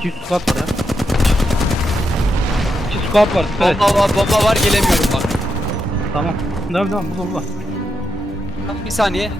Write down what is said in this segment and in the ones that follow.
200 squad var ya. 2 squad var. dikkat et. Bomba var, bomba var gelemiyorum bak. Tamam. Devam devam burada burada. Bir saniye.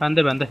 Bende bende.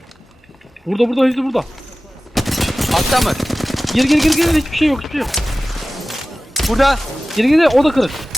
Burada burada hepsi burada. Altta mı? Gir gir gir gir hiçbir şey yok hiçbir şey yok. Burada. Gir gir o da kırık.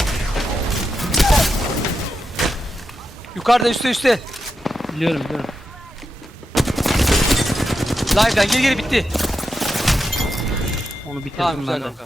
Yukarıda üstte üstte. Biliyorum biliyorum. Live'den geri geri bitti. Onu bitirdim Tamam ben güzel de. kanka.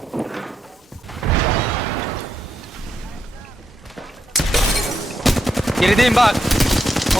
Gerideyim bak.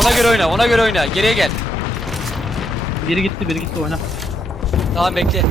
Ona göre oyna, ona göre oyna. Geriye gel. Biri gitti biri gitti oyna. Tamam bekle.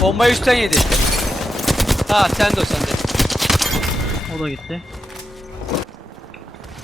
Bombayı üstten yedi. Ha sen de o sende. O da gitti.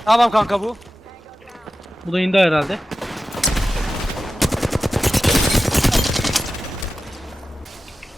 Tamam kanka bu. Bu da indi herhalde.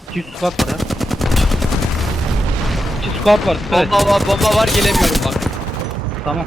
İki squad var ya. İki squad var. dikkat et. Bomba var, bomba var gelemiyorum bak. Tamam.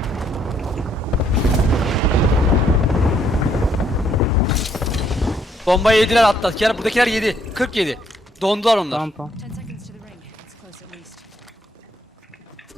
Bombayı yediler atlat. Kere buradakiler yedi. 47. Dondular onlar. Tamam tamam.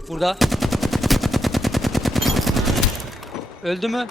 Burada. Öldü mü?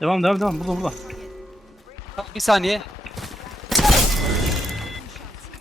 Devam devam devam. Burada burada. Tamam, Bir saniye.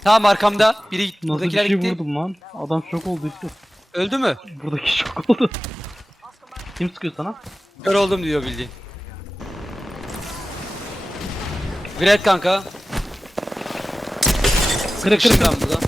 Tamam arkamda. Biri gitti. Nasıl bir Buradakiler şey gitti. vurdum lan? Adam şok oldu işte. Öldü mü? Buradaki şok oldu. Kim sıkıyor sana? Kör oldum diyor bildiğin. Viret kanka. Kırık kırık ben burada.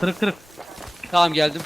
kırık kırık. Tamam geldim.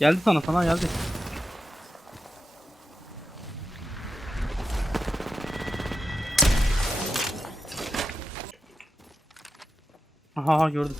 Geldi sana sana geldi. Aha aha gördüm.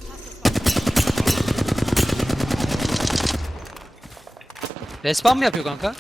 Respawn mı yapıyor kanka?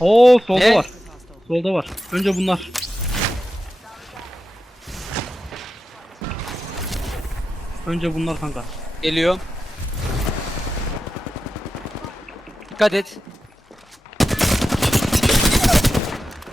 Oo solda Ne? var. Solda var. Önce bunlar. Önce bunlar kanka. Geliyorum. Dikkat et.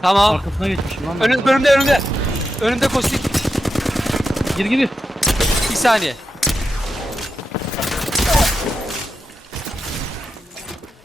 Tamam. Arkasına geçmişim lan. ben. Önüm, önümde önümde. Önümde kostik. Gir gir gir. Bir saniye.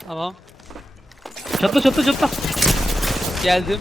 Tamam. Çatla çatla çatla. Geldim.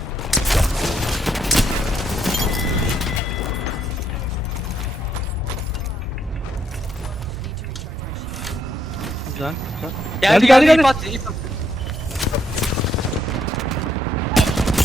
Güzel güzel. Geldi geldi, geldi. ip at, ip.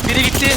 Biri gitti.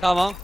Tamam.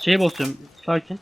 Şeye basıyorum. Sakin.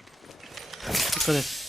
Dikkat et.